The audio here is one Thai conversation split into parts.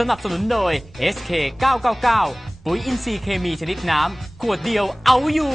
สนับสนุนโดย SK 999ปุ๋ยอินทรีย์เคมีชนิดน้ำ ขวดเดียวเอาอยู่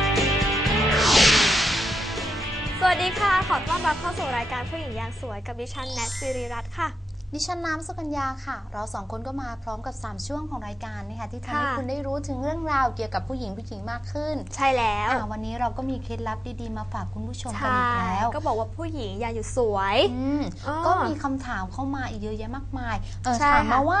สวัสดีค่ะ ขอต้อนรับเข้าสู่รายการผู้หญิงอย่างสวยกับดิฉันแนทสิริรัตน์ค่ะ ดิฉันน้ำสุกัญญาค่ะ เราสองคนก็มาพร้อมกับ 3 ช่วงของรายการนะคะที่ทำให้ค่ะ คุณได้รู้ถึงเรื่องราวเกี่ยวกับผู้หญิงผู้หญิงมากขึ้นใช่แล้วอะวันนี้เราก็มีเคล็ดลับดีๆมาฝากคุณผู้ชมกันใช่อีกแล้วก็บอกว่าผู้หญิงอย่าหยุดสวย อืมอ๋อก็มีคำถามเข้ามาอีกเยอะแยะมากมายเออใช่ถามมาค่ะว่า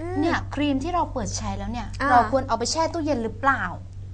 อืมเนี่ยครีมที่เราเปิดใช้แล้วเนี่ย อ่า เราควรเอาไปแช่ตู้เย็นหรือเปล่า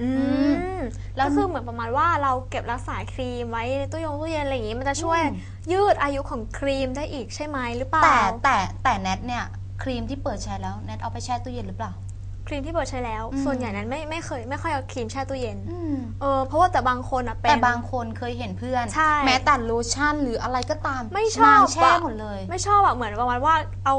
อืมมแล้แล้ววคือเหมือนประมาณว่าเราเก็บรักษาครีมไว้ในตู้ยงตู้เย็นอะไรอย่างงี้มันจะช่วยอืมยืดอายุของครีมได้อีกใช่ไหมหรือเปล่าแต่แต่แต่แนทเนี่ยครีมที่เปิดใช้แล้วแนทเอาไปแช่ตู้เย็นหรือเปล่าค รีมที่เปิดใช้แล้ว อืม ส่วนใหญ่นั้นไม่ไม่เคยไม่ค่อยเอาครีมแช่ตู้เย็น อืมเออเพราะว่าแต่บางคนอะเป็น แต่บางคนเคยเห็นเพื่อน ใช่แม้แต่โลชั่นหรืออะไรก็ตามไม่ชอบนางแช่อะ หมดเลย ไม่ชอบอะเหมือนประมาณว่าเอา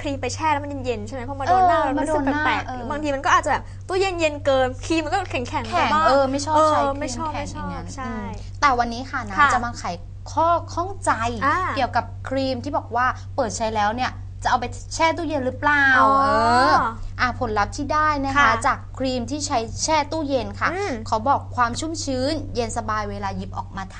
ครีมไปแช่แล้วมันเย็นๆใช่ไหมพอมาโดนหน้าเออแล้วมันรู้สึกมาโดนหน้าแปลกเออๆหรือบางทีมันก็อาจจะแบบตู้เย็นเย็นๆเกินครีมมันก็แข็งๆแข็งไปบ้างเออไม่ชอบเออใช้ไม่ชอบครีไม่ชอบแข็งย่างนั้นใช่ อืมแต่วันนี้ค่ะนะค่ะจะมาไขข้อข้องใจ อ่าเกี่ยวกับครีมที่บอกว่าเปิดใช้แล้วเนี่ย จะเอาไปแช่ตู้เย็นหรือเปล่า อ๋อเอออะผลลัพธ์ที่ได้นะคะ ค่ะจากครีมที่ใช้แช่ตู้เย็นค่ะ อืม เขาบอกความชุ่มชื้น เย็นสบายเวลาหยิบออกมาท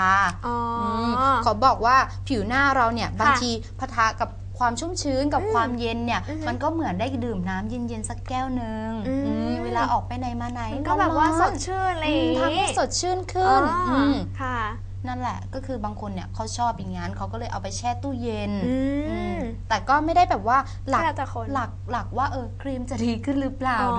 า อ๋ออมเขาบอกว่าผิวหน้าเราเนี่ยบางค่ะทีพะทะกับความชุ่มชื้นกับอืมความเย็นเนี่ยอือฮึมันก็เหมือนได้ดื่มน้ำเย็นๆสักแก้วหนึ่งอืม อืมเวลาออกไปไหนมาไหนมันก็แบบว่าสร้อนดๆชื่นอะไรออืย่ามงทำงี้ให้สดชื่นขึ้อ๋นออม ค่ะ นั่นแหละก็คือบางคนเนี่ยเขาชอบอย่างนั้นเขาก็เลยเอาไปแช่ตู้เย็นอือืมมแต่ก็ไม่ได้แบบว่าหลักแล้วแต่คน หลักหลักว่าเออครีมจะดีขึ้นหรือเปล่าอ๋อห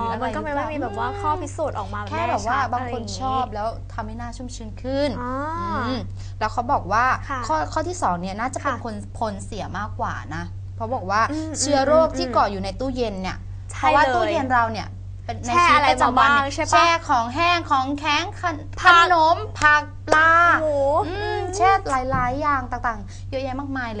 รืออะไรมันก็ไม่หรือไม่เปล่ามีแบบว่าข้อพิสูจน์ออกมาแค่แบบว่าน่ชัดบางคนะไรย่ชอบแล้วทำให้หน้าชุ่มชื้นขึ้น อ๋ออมแล้วเขาบอกว่าค่ะข้อข้อที่สองเนี่ยน่าจะเป็นค่ะคนผลเสียมากกว่านะเพราะบอกว่าอืมเชื้อโรคอืมที่อืมเกาะอยู่ในตู้เย็นเนี่ยเพใช่ราะว่าเลยตู้เย็นเราเนี่ย เป็นในแช่ชีวิตอะไรประจำวันเนี่ยมาบ้างใช่ปะแช่ของแห้งของแข็งขนผัขก นมผักปลาโอ้โหอืมแช่หลาย ๆ อย่างต่างๆ เยอะแยะมากมายเ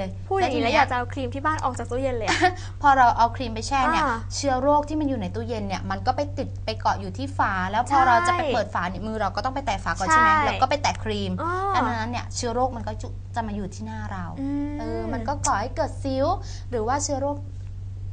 ลยพูดอย่างนี้แล้วทีอยากจะเอาครีมที่บ้านออกจากตู้เย็นเลยอะ พอเราเอาครีมไปแช่เนี่ยอ่าเชื้อโรคที่มันอยู่ในตู้เย็นเนี่ยมันก็ไปติดไปเกาะอยู่ที่ฝา แล้วพอใช่เราจะไปเปิดฝาเนี่ยมือเราก็ต้องไปแตะฝาก่อนใช่ไหมใช่ แล้วก็ไปแตะครีมอ๋อดังนั้นเนี่ยเชื้อโรคมันก็จะจะมาอยู่ที่หน้าเรา อืม เออ มันก็ก่อให้เกิดซิ้วหรือว่าเชื้อโรค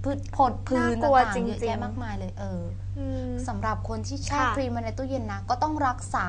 พืชผดพื้นน่ากลัวต่างๆเยอะจริงๆ แยะมากมายเลยเอออืม สำหรับคนที่แช่ค่ะ ครีมไว้ในตู้เย็นนะ ก็ต้องรักษา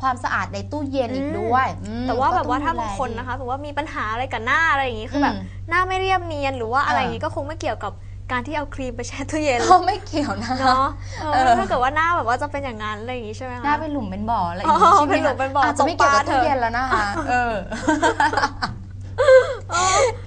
ความสะอาดในตู้เย็นอีกอืมด้วยอืมแต่ว่าก็แบบองว่าถ้าดูแลบางคนดีนะคะแบบว่ามีปัญหาอะไรกับหน้าอะไรอย่างงี้คือแบบอืมหน้าไม่เรียบเนียนหรือว่าอะไรเออออย่างงี้ก็คงไม่เกี่ยวกับการที่เอาครีมไปแช่ตู้เย็นเขาไม่เกี่ยวนะ เนาะเอเอออ ถ้าเกิดว่าหน้าแบบว่าจะเป็นอย่างนั้นอะไรอย่างงี้ใช่ไหมคะ หน้าเป็นหลุมเป็นบ่ออะไรออ๋ย่างองี้ใช่ไหมเป็นหลุมเป็นบ่ออาจจะไม่เกี่ยวกับตกปลาเถตู้อะ เย็นแล้วนะคะเออ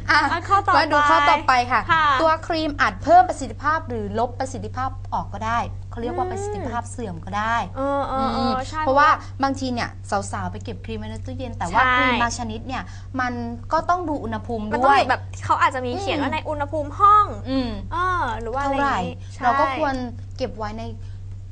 อะอะข้อต่อไปมาดูข้อต่อไปค่ะ ค่ะ ตัวครีมอาจเพิ่มประสิทธิภาพหรือลบประสิทธิภาพออกก็ได้เขาเรียกว่าอืมประสิทธิภาพเสื่อมก็ได้ เออเออเออใช่ เพราะว่าบางทีเนี่ยสาวๆ ไปเก็บครีมไว้ในตู้เย็นแต่ว่าใช่ ครีมบางชนิดเนี่ยมันก็ต้องดูอุณหภูมิมันต้ด้องวยอยู่แบบเขาอาจจะมีเขียนอืม ว่าในอุณหภูมิห้องอืมเออหรือว่าอะเท่าไรอไหร่ย่างงี้ใช่ เราก็ควรเก็บไว้ใน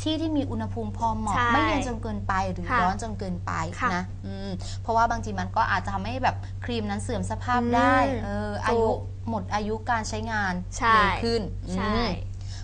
ที่ที่มีอุณหภูมิพอเหมาะ ใช่ไม่เย็นจนเกินไปหรือค่ะร้อนจนเกินไปค่ะนะอืมเพราะว่าบางทีมันก็อาจจะทำให้แบบครีมนั้นเสื่อมสภาพได้อืมเออถูกอายุหมดอายุการใช้งานใช่ เร็วขึ้นใช่ อืม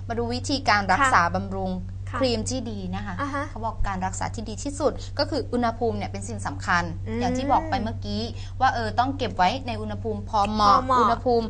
มาดูวิธีการรักค่ะษาบำรุงค่ะครีมที่ดีนะคะ อ่าฮะเขาบอกการรักษาที่ดีที่สุดก็คืออุณหภูมิเนี่ยเป็นสิ่งสำคัญ อืมอย่างที่บอกไปเมื่อกี้ว่าเออต้องเก็บไว้ในอุณหภูมิพอเหมาะพอเหมาะอุณหภูมิ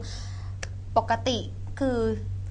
ปกติคือ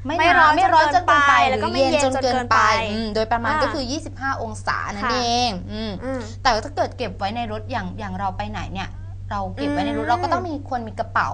ไม่ไม่หร้นาอนไม่ร้อนจนเกินไปจนเกินไปหแล้รืวก็อไม่เย็นเย็นจนเกินไปจนเกินไปอืมโดยประมาณอ่าก็คือ 25 องศานั่นค่ะเองอืมอืมแต่ถ้าเกิดเก็บไว้ในรถอย่างอย่างเราไปไหนเนี่ย เราเก็บไว้ในรถอืมเราก็ต้องมีควรมีกระเป๋า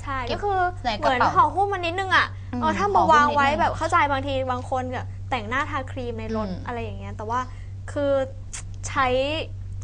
ใช่เก็ก็บคือใส่เหกระมือนเป๋าห่อหุ้มมันนิดนึงอะอืมเออถ้าห่มาอหุ้มวางนิดนึงไว้แบบเข้าใจบางทีบางคนแบบแต่งหน้าทาครีมในรถอืมอะไรอย่างเงี้ยแต่ว่าคือใช้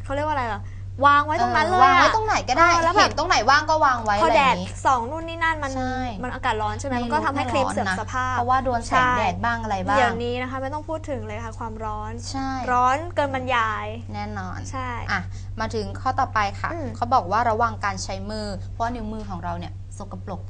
เขาเรียกว่าอะไรล่ะ วางไว้ตรงนั้นเลยวางไว้อะตรงไหนก็ได้เออแล้วแบบ เห็นตรงไหนว่างก็วางไว้พออะไรแดอดย่างนี้สองนู่นนี่นั่นมันใช่ มันอากาศร้อนใช่ไหมไม่มันก็ทำให้ครีมเสื่อมร้อนนะสภาพ เพราะว่าโดนแสงใช่แดดบ้างอะไรบ้างเดี๋ยวนี้นะคะไม่ต้องพูดถึงเลยค่ะความร้อน ใช่ ร้อนเกินบรรยาย แน่นอน ใช่ อะ มาถึงข้อต่อไปค่ะ อืม เขาบอกว่าระวังการใช้มือ เพราะว่านิ้วมือของเราเนี่ยสกปรก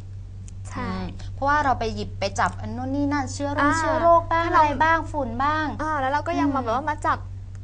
ใช่ อืมเพราะว่าเราไปหยิบไปจับอันนู้นนี่นั่นเชื้อโรคอ่าเชื้อโรคบ้างถ้าอะเรา ไรบ้างฝุ่นบ้าง อ่าแล้วเราก็ยังอืมมาแบบว่ามาจับ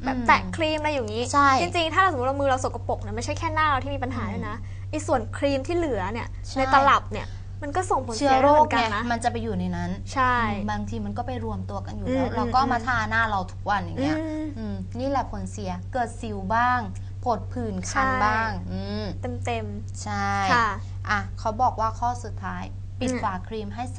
แบบอืมแตะครีมอะไรอย่างนี้ ใช่ จริงๆ ถ้าเราสมมติเรามือเราสกปรกเนี่ยไม่ใช่แค่หน้าเราที่มีปัญหาด้วยนะไอ้ส่วนครีมที่เหลือเนี่ยใช่ ในตลับเนี่ยมันก็ส่งผลเชื้เสีอยโรได้เหคมือนกัเนี่นยนะ มันจะไปอยู่ในนั้นใช่อืมบางทีมันก็ไปรวมตัวกันอยู่อืมแล้ว อืมเราก็อืมมาทาหน้าเราทุกวันอย่างเงี้ยอืมอืมนี่แหละผลเสียเกิดสิวบ้างผดผื่นคันใช่ บ้าง อืมเต็มเต็มใช่ๆค่ะ อะเขาบอกว่าข้อสุดท้าย ปิดอืม ฝาครีมให้ส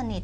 นิท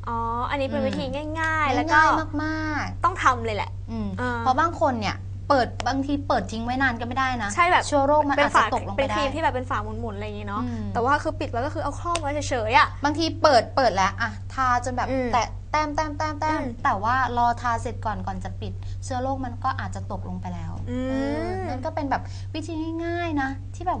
อ๋อ อันนี้เป็นอืม วิธีง่าย ๆ แล้วก็ง่ายๆมากต้องทำเลยแหละๆ อืมอ่า เพราะบางคนเนี่ยเปิดบางทีเปิดทิ้งไว้นานก็ไม่ได้นะใช่แบบเชื้อโรคมันเป็นอาจจะฝาตกลงเป็ไปนคได้รีมที่แบบเป็นฝาหมุนๆอะไรอย่างงี้เนาะอืมแต่ว่าคือปิดไว้ก็คือเอาครอบไว้เฉยๆอะ บางทีเปิดเปิดแล้วอะทาจนแบบอืมแตะแต้มแต้มแต้มแต้มอืม แต่ว่ารอทาเสร็จก่อนก่อนจะปิด เชื้อโรคมันก็อาจจะตกลงไปแล้วอืเออมนั่นก็เป็นแบบวิธีง่ายๆนะ ที่แบบ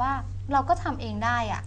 ว่าเราก็ทำเองได้อะ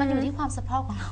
มันอยู่ที่ความสะเพร่าของเรา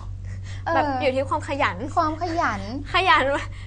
แบบเอออยู่ที่ความขยัน ความขยัน ขยัน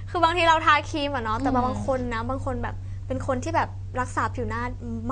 คือบางทีเราทาครีมอะเนาะ แต่อืมบางคนนะ บางคนแบบ เป็นคนที่แบบรักษาผิวหน้า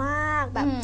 มากแบบอืม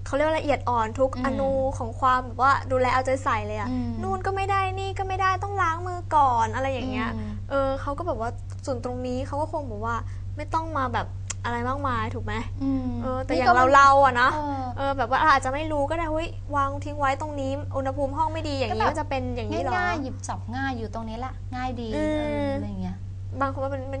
เขาเรียกว่าละเอียดอ่อนทุกอืมอนูของความแบบว่าดูแลเอาใจใส่เลยอะอืมนู่นก็ไม่ได้นี่ก็ไม่ได้ต้องล้างมือก่อนอะไรอย่างเงี้ยอืมเออเขาก็แบบว่าส่วนตรงนี้เขาก็คงบอกว่าไม่ต้องมาแบบ อะไรมากมายถูกไหมอืมเออแต่นี่อย่างก็เราเราๆอะเนาะเออเออแบบว่าเราอาจจะไม่รู้ก็ได้เฮ้ยวางทิ้งไว้ตรงนี้ อุณหภูมิห้องไม่ดีอย่างนี้ก็แบบมันจะเป็นอย่างนี้เหรอง่ายๆหยิบจับง่ายอยู่ตรงนี้แหละง่ายดีอืมเอออะไรอย่างเงี้ยบางคนว่ามันมัน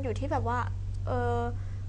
อยู่ที่แบบว่า เออ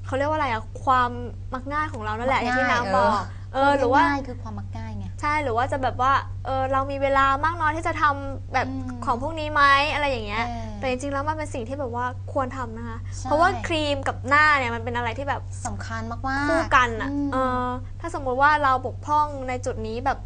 เขาเรียกว่าอะไรอะความมักง่ายของเรานั่นแหละอย่างที่มักง่ายน้ำบอกเอเออหรือว่าง่ายๆคือความมักง่ายไงใช่หรือว่าจะแบบว่าเออเรามีเวลามากน้อยที่จะทำแบบอืมของพวกนี้ไหมอะไรอย่างเงี้ยเออ แต่จริงๆแล้วมันเป็นสิ่งที่แบบว่าควรทำนะคะ ใช่ เพราะว่าครีมกับหน้าเนี่ยมันเป็นอะไรที่แบบสำคัญมากๆ คู่กันอะมเออถ้าสมมุติว่าเราบกพร่องในจุดนี้แบบ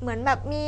เหมือนแบบมี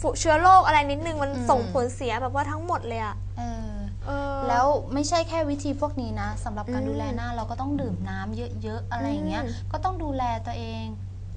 ฝุ่เชื้อโรคอะไรนิดนึงมันอืม ส่งผลเสียแบบว่าทั้งหมดเลยอะเออ เออ แล้วไม่ใช่แค่วิธีพวกนี้นะสำหรับการอืมดูแลหน้าเราก็ต้องดื่มน้ำเยอะๆอะไรอย่างเงี้ย อืมก็ต้องดูแลตัวเอง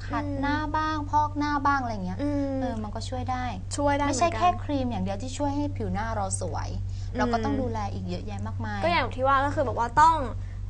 ขัดอืมหน้าบ้าง พอกหน้าบ้างอะไรอย่างเงี้ยอืมเออมันก็ช่วยได้ ช่วยได้ไม่ใช่เหอนกันแค่ครีมอย่างเดียวที่ช่วยให้ผิวหน้าเราสวย เราก็ต้องอืมดูแลอีกเยอะแยะมากมาย ก็อย่างที่ว่าก็คือแบบว่าต้อง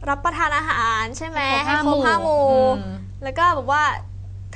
รับประทานอาหารใช่ไหมให้ให้คครรบบห้าห้าหหมู่มู่อืมแล้วก็แบบว่า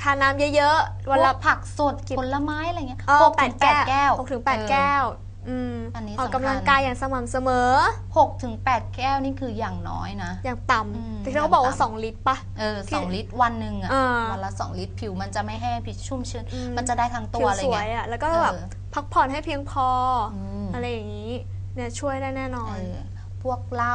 ทานน้ำเยอะๆวันละพกผักสดกินผลไม้อะไรเงี้ยเออหกแปถึดงแปดแก้แก้ววหกถึงแปดเออแก้ว อืมอันนี้ออกสำคัญกำลังกายอย่างสม่ำเสมอหกถึงแปดแก้วนี่คืออย่างน้อยนะ อย่างอืมต่ำแต่ที่เขาบอกว่า อย่างต่ำ 2 ลิตรปะ เออที่สองลิตรวันหนึ่งอะอ่าวันละสองลิตรผิวมันจะไม่แห้งผิวชุ่มชื้นอืม มันจะได้ทั้งตัผิววอะไรสวเงี้ย ยอะ แล้วก็แบบเออ พักผ่อนให้เพียงพออมอะไรอย่างนี้ เนี่ยช่วยได้แน่นอน เออพวกเหล้า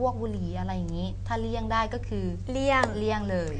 พวกบุหรี่อะไรอย่างนี้ ถ้าเลี่ยงได้ก็คือเลี่ยง เลี่ยงเลย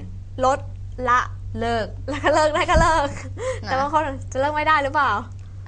ลดละ เลิก แล้วก็เลิกได้ก็เลิก นะ แต่บางคนจะเลิกไม่ได้หรือเปล่า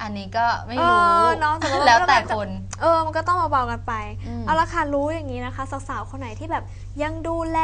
อันนี้ก็ไม่เอรู้อเนอะแต่ว่าแล้วแต่คน เออ มันก็ต้องเบาๆกันไป อืม เอาละค่ะรู้อย่างนี้นะคะ สาวๆ คนไหนที่แบบยังดูแล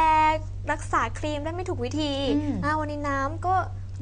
รักษาครีมได้ไม่ถูกวิธีอืม อ่าวันนี้น้ำก็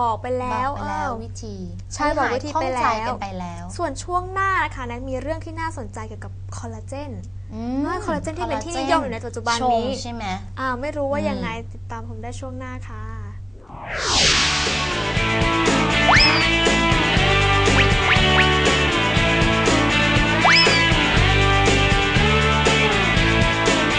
บอกไปแล้วบอกไปแล้วเออ วิธีใช่บอกวิธีไปแล้ว ให้หายข้องใจกันไปแล้วส่วนช่วงหน้านะคะแนทมีเรื่องที่น่าสนใจเกี่ยวกับคอลลาเจนอือ่าคอลลาเจนที่เป็นที่นิยมอยู่ในปัจจุบันชงนี้ใช่ไหม อ่าไม่รู้ว่าอืมยังไงติดตามผมได้ช่วงหน้าค่ะ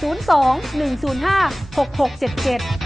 02 105 6677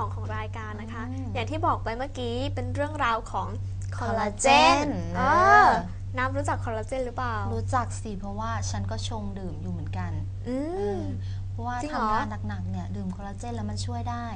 2 ของรายการนะคะอืมอย่างที่บอกไปเมื่อกี้เป็นเรื่องราวของคอลลาเจน collagen เอเอออน้ำรู้จักคอลลาเจนหรือเปล่า รู้จักสิเพราะว่าฉันก็ชงดื่มอยู่เหมือนกันอืเอมอเพราะว่าจริงเหรอทำงานหนักๆเนี่ยดื่มคอลลาเจนแล้วมันช่วยได้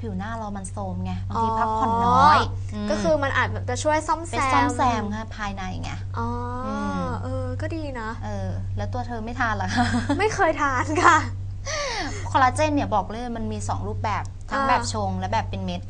ผิวหน้าเรามันโทรมไงบางทีพักผ่อนน้อยมก็คือมันอาจแบบจะช่วยซ่อมไปแซมซ่อมแซมค่ะภายในไงอ๋ออมเออ ก็ดีนะ เออ แล้วตัวเธอไม่ทานเหรอไม่เคยทานค่ะคอลลาเจนเนี่ยบอกเลยมันมี 2 รูปแบบ ทั้งอ่า แบบชงและแบบเป็นเม็ด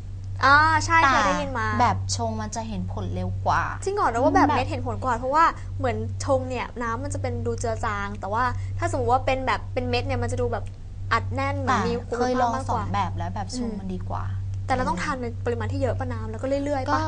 อ่าใช่แต่เคยได้ยินมาแบบชงมันจะเห็นผลเร็วกว่า จริงเหรอแล้วว่าแบบแบบ เม็ดเห็นผลกว่าเพราะว่าเหมือนชงเนี่ยน้ำมันจะเป็นดูเจือจาง แต่ว่าถ้าสมมติว่าเป็นแบบเป็นเม็ดเนี่ยมันจะดูแบบอัดแน่นเหมือแต่นมีคุณเคยลภาอพงมากสกองว่า แบบแล้วแบบชงอืม มันดีกว่า แต่เราต้องทานในปริมาณที่เยอะปะน้ำแล้วก็เรื่อยๆก็ปะ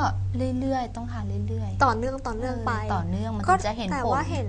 เรื่อยๆ ต้องทานเรื่อยๆต่อเนื่องต่อเนื่องไป ต่อเนื่องมันก็ถึงจะเห็นแต่ผล ว่าเห็น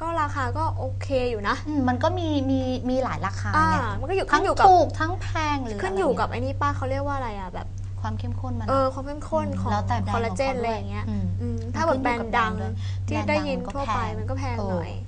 ก็ราคาก็โอเคอยู่นะ อืมมันก็มีมีมีหลายราคาอ่าไงมันก็อยู่ทั้ขึ้งนอยู่กับถูกทั้งแพงหรือขึ้นอะไรอยู่กับเไอ้นี่ป้าเขาเรียกว่าอะไรอะแบบ ความเข้มข้นมันเออความเข้มข้นของแล้วแต่แบรคอลนด์ลาเจนขอะไรด้วอย่างเงี้ยอืมอืมถ้าแบบแบรนด์ดังด้วยที่แบรนด์ได้ยินดังทั่วไปมันก็แพงหน่อยอืมเออ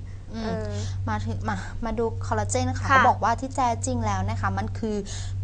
มาถึงมามาดูคอลลาเจนนะคะค่ะเขาบอกว่าที่แท้จริงแล้วนะคะ มันคือ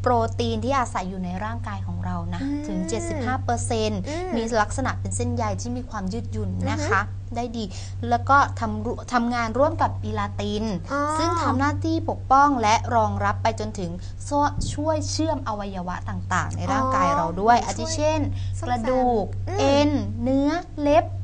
โปรตีนที่อาศัยอยู่ในร่างกายของเรานะอืมถึงม75%มีลักษณะเป็นเส้นใยที่มีความยืดหยุ่นนะคะ ได้ดี แล้วก็ทำรุทำงานร่วมกับอีลาตินอ๋อซึ่งทำหน้าที่ปกป้องและรองรับไปจนถึงช่วยช่วยเชื่อมอวัยวะต่างๆ ในร่างกายเราด้วยอาทิเช่นซ่อมกระดูกแซมอืมเอ็น เนื้อเล็บอืม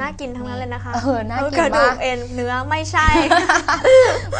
น่ากินทั้งนั้นเลยนะคะเออน่ากินกระดูมากกเอ็นเนื้อไม่ใช่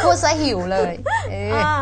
พูดซะหิวเลยเอออ่า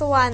ส่วน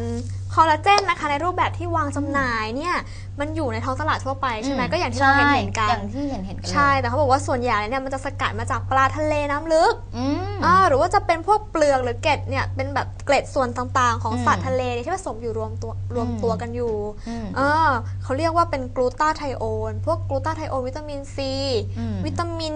คอลลาเจนนะคะในรูปแบบที่วางจำหน่ายเนี่ย มันอยู่ในท้องตลาดทั่วไปใช่ไหมก็อย่างที่เราเห็นเห็นๆกัอนย่างที่เห็นเห็นๆกันเลยใช่แต่เขาบอกว่าส่วนใหญ่เนี่ยมันจะสกัดมาจากปลาทะเลน้ำลึกอืมอ่าหรือว่าจะเป็นพวกเปลือกหรือเกล็ดเนี่ยเป็นแบบเกล็ดส่วนต่างๆ ของอืมสัตว์ทะเลเนี่ยที่ผสมอยู่รวมตัวรวมอืมตัวกันอยู่อืมเออเขาเรียกว่าเป็นกลูตาไทโอนพวกกลูตาไทโอนวิตามินซีอืมวิตามิน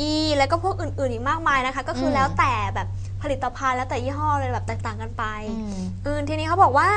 อ e, ีแล้วก็พวกอื่นๆอีกมากมายนะคะ ก็คืออมแล้วแต่แบบผลิตภัณฑ์แล้วแต่ยี่ห้อเลยแบบแตกต่างกันไปอืมอืมทีนี้เขาบอกว่า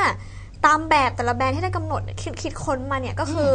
ตามแบบแต่ละแบรนด์ที่ได้กำหนดเนี่ยคิดคิดค้นมาเนี่ยก็คืออ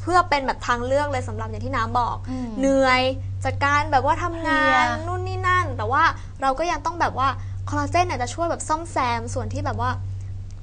เพื่อเป็นแบบทางเลือกเลยสำหรับอย่างที่น้ำบอก อืมเหนื่อยจากการแบบว่าทำงานเพลียนู่นนี่นั่น แต่ว่าเราก็ยังต้องแบบว่าคอลลาเจนเนี่ยจะช่วยแบบซ่อมแซมส่วนที่แบบว่า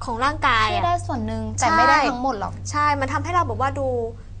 ของร่างกายช่วยอะ ได้ส่วนหนึ่งแต่ใช่ ไม่ได้ทั้งหมดหรอก ใช่ มันทำให้เราแบบว่าดู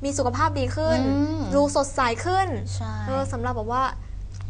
มีสุขภาพดีขึ้น อืม ดูสดใสขึ้น ใช่ เออสำหรับแบบว่า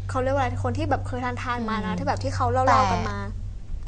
เขาเรียกว่าอะไรคนที่แบบเคยทานทานๆมานะ อืมที่แบบที่เขาเล่าแต่ๆกันมา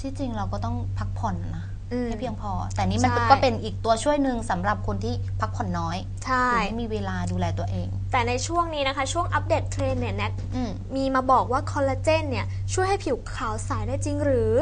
ที่จริงเราก็ต้องพักผ่อนนะอืม ให้เพียงพอ แต่นี่มันใช่ ก็เป็นอีกตัวช่วยหนึ่งสำหรับคนที่พักผ่อนน้อยใช่ หรือไม่มีเวลาดูแลตัวเอง แต่ในช่วงนี้นะคะ ช่วงอัปเดตเทรนด์เนี่ยแนทอืมมีมาบอกว่าคอลลาเจนเนี่ยช่วยให้ผิวขาวใสได้จริงหรือ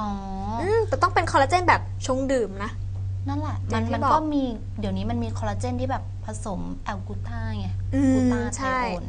อ๋อออืมแต่ต้องเป็นคอลลาเจนแบบชงดื่มนะ นั่นแหละ อมัย่านงที่มันบอกก็มีเดี๋ยวนี้มันมีคอลลาเจนที่แบบผสมแอลกูต้าไงอืมกูต้าไทใช่ โอน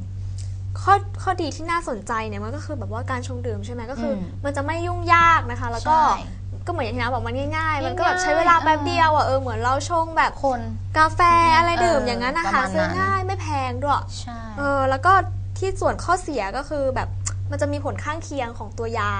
ข้อข้อดีที่น่าสนใจเนี่ยมันก็คือแบบว่าการชงดื่มใช่ไหมก็คืออมมันจะไม่ยุ่งยากนะคะ แล้วก็ใช่ ก็เหมือนอย่างที่น้าบอกมันง่ายๆ มันก็แบบง่ายๆใช้เวลาแป๊บเออเดียวอะเออเหมือนเราชงแบบคนกาแฟอะไรดื่มเอออย่างนั้นนะประหามาณซื้อนั้นง่ายไม่แพงด้วยใช่เออแล้วก็ที่ส่วนข้อเสียก็คือแบบมันจะมีผลข้างเคียงของตัวยา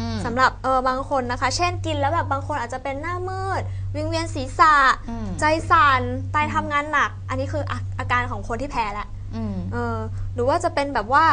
มสำหรับเออบางคนนะคะ เช่นกินแล้วแบบบางคนอาจจะเป็นหน้ามืด วิงเวียนศีรษะอืมใจสั่นไตทำงานหนัก อันนี้คืออาอาการของคนที่แพ้แล้วอืมเออหรือว่าจะเป็นแบบว่า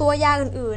ตัวยาอื่นๆ